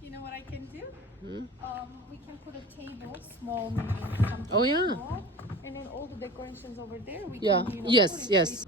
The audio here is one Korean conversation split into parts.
You know what I can do? 응? Um, we can put a table, small maybe something Oh, yeah. small, and then all the decorations over there. We Yeah. can, you know, Yes, put it yes.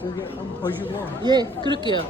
저기 한번 보시고 예, 그럴게요.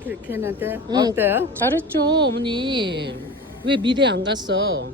그렇게 했는데 응. 어때요? 잘했죠, 어머니. 왜 미대 안 갔어?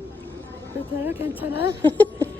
괜찮아 괜찮아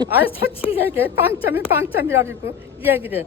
아 솔직히 얘기해 빵점이 빵점이라고 얘기를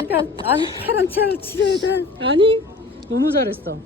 이거 안 파란 채를 치료해야 돼. 아니, 너무 잘했어.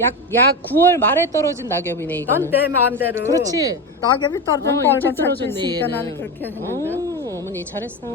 약, 약 9월 말에 떨어진 낙엽이네, 이거는. 넌내 마음대로 그렇지. 낙엽이 떨어진 어, 빨간 일찍 색도 떨어졌네, 있으니까 얘는. 나는 그렇게 했는데 어, 어머니 잘했어.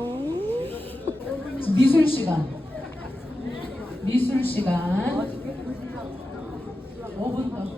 미술 시간. 미술 시간. 5분 더.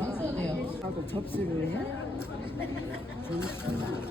안 써도 돼요. 하고 접수를 해?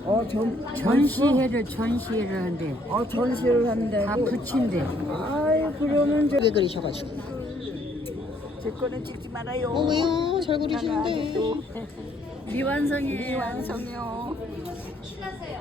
어, 전, 전시회를 전시회를 한대. 어, 전시를 한다고? 다 붙인대. 아이, 그러면 저, 게 그리셔가지고. 제 거는 찍지 말아요. 어, 왜요? 잘 그리시는데. 미완성이에요. 미완성이요.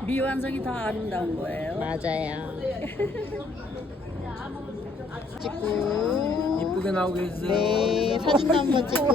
미완성이 더 아름다운 거예요. 맞아요. 찍고. 이쁘게 나오게 해주세요. 네, 사진도 한번 찍고.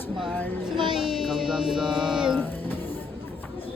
스마일. 스마일. 감사합니다.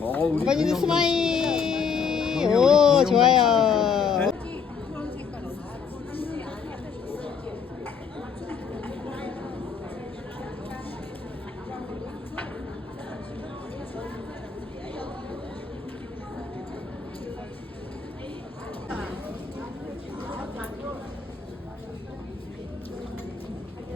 어, 우리 아버님 근영 스마일. 오, 좋아요.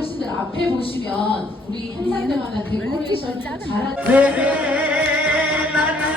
어르신들 앞에 보시면 우리 행사 때마다 데코레이션 잘하 왜 나는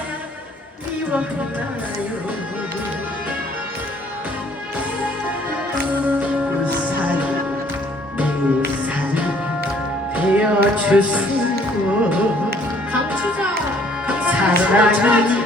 미워하나요? 우산 내 우산 되어주시고 강추자 사랑은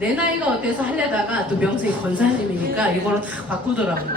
내 나이가 어때서 하려다가 또 명색이 권사님이니까 이거를 다 바꾸더라고요.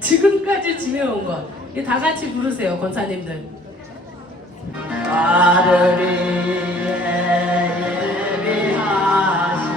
지금까지 지내온 거. 이거 다 같이 부르세요, 권사님들. 나를 예비하신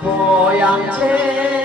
고향 제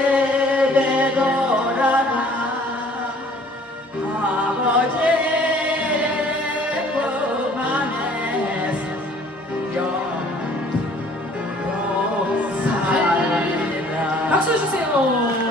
박수 주세요.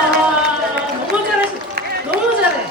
너무 잘하시, 너무 잘해.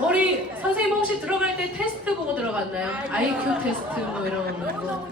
우리 선생님 혹시 들어갈 때 테스트 보고 들어갔나요? IQ 테스트 뭐 이런 거.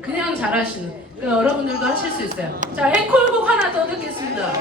그냥 잘하시는. 그 여러분들도 하실 수 있어요. 자, 앵콜곡 하나 더 듣겠습니다.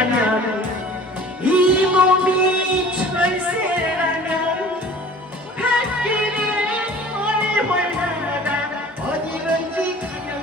철새라면 이 몸이 철새라면 밭길에 홀홀하다 어디든지 가면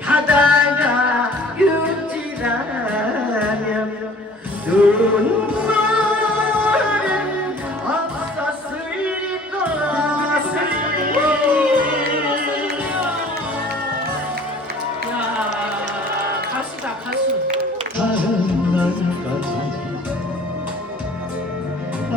바다가 육지라면 눈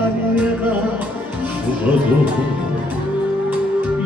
내가 죽어도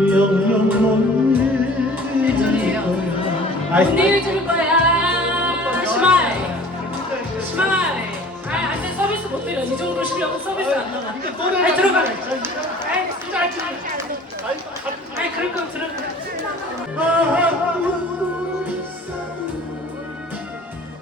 영영 못 일절이에요. 못 내줄 거야. 스마일. 스마일. 아, 안돼 서비스 못 드려. 이 정도 실력은 서비스 안 나가. 아니 들어가. 아이 진짜 안 돼. 아이 그럴 거면 들어가.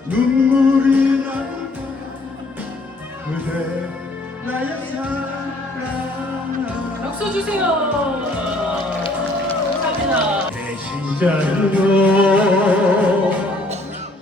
눈물 주세요. 감사합니다. 배신자요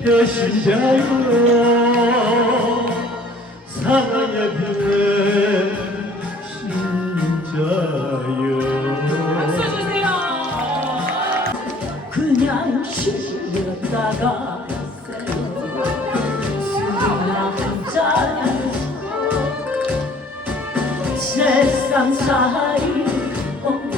배신자요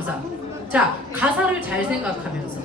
감사. 자, 가사를 잘 생각하면서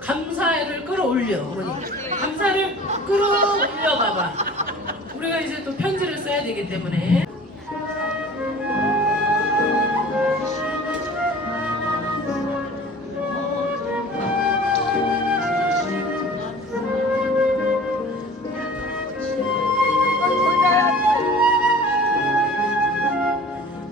감사를 끌어올려, 어머니. 감사를 끌어올려 봐봐. 우리가 이제 또 편지를 써야 되기 때문에.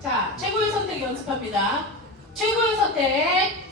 자, 최고의 선택 연습합니다. 최고의 선택.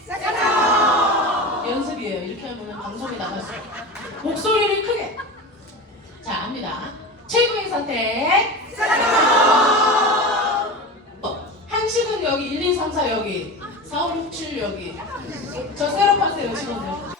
연습이에요. 이렇게 하면 방송에 나갈 수 있어요. 목소리를 크게. 자, 합니다. 최고의 선택. 어, 한식은 여기 1, 2, 3, 4 여기 4, 5, 6, 7 여기 저 직원들 저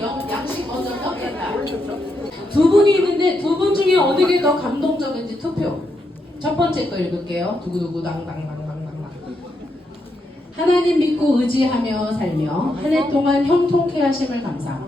영, 양식 먼저 넣겠다. 두 분이 있는데 두 분 중에 어느 게 더 감동적인지 투표. 첫 번째 거 읽을게요. 두구두구 당당당당당당. 하나님 믿고 의지하며 살며 한 해 동안 형통케 하심을 감사.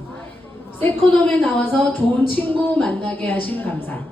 세코놈에 나와서 좋은 친구 만나게 하심 감사.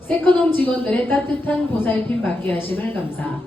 세코놈 직원들의 따뜻한 보살핌 받게 하심을 감사.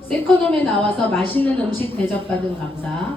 세코놈에 나와서 맛있는 음식 대접받은 감사.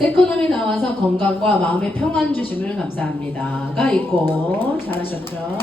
세코놈에 나와서 건강과 마음의 평안 주심을 감사합니다.가 있고 잘하셨죠?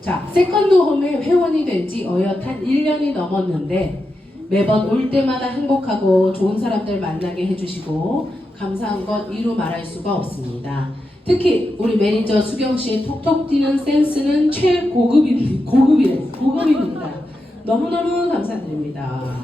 자, 세컨드홈의 회원이 된 지 어엿한 1년이 넘었는데 매번 올 때마다 행복하고 좋은 사람들 만나게 해주시고 감사한 것 이루 말할 수가 없습니다. 특히 우리 매니저 수경 씨의 톡톡 튀는 센스는 최고급입니다. 고급이래. 고급입니다. 너무너무 감사드립니다.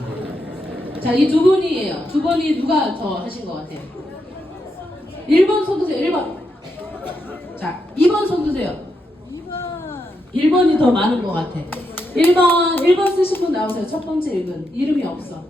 자, 이 두 분이에요. 두 분이 누가 더 하신 것 같아요? 1번 손 드세요. 1번. 자, 2번 손 드세요. 2번. 1번이 더 많은 것 같아. 1번, 1번 쓰신 분 나오세요. 첫 번째 1번. 이름이 없어.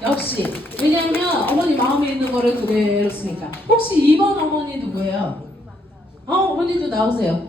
역시. 왜냐면 어머니 마음에 있는 거를 그대로 쓰니까. 혹시 2번 어머니 누구예요? 어, 어머니도 나오세요.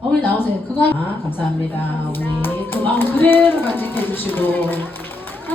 어머니 나오세요. 그거 아, 감사합니다. 어머니. 그 마음 그대로 간직해 주시고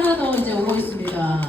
하나 더 이제 오고 있습니다.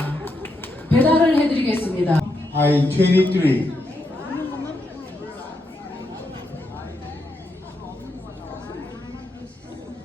배달을 해드리겠습니다. I 23.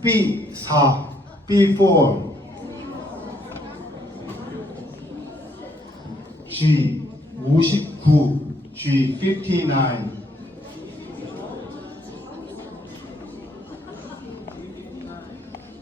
B 4 B 4 G 59 G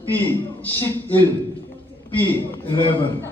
59 B 11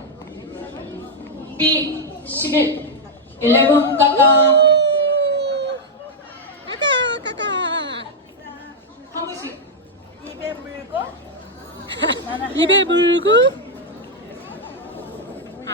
B 11 B 11 11 까까 한 번씩 입에 물고?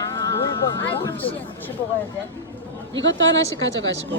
이것도 하나씩 가져가시고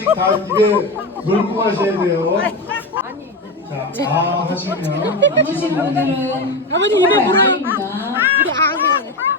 하나씩 다 입에 물고 가셔야 돼요. 자, 아 하시면 누구신 분들은 아버님 입에 물어요 아닙니다.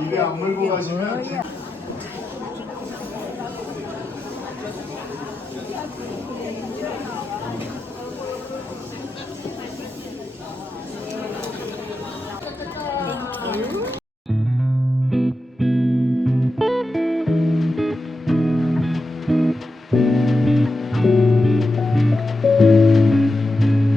입에 안 물고 가시면 진-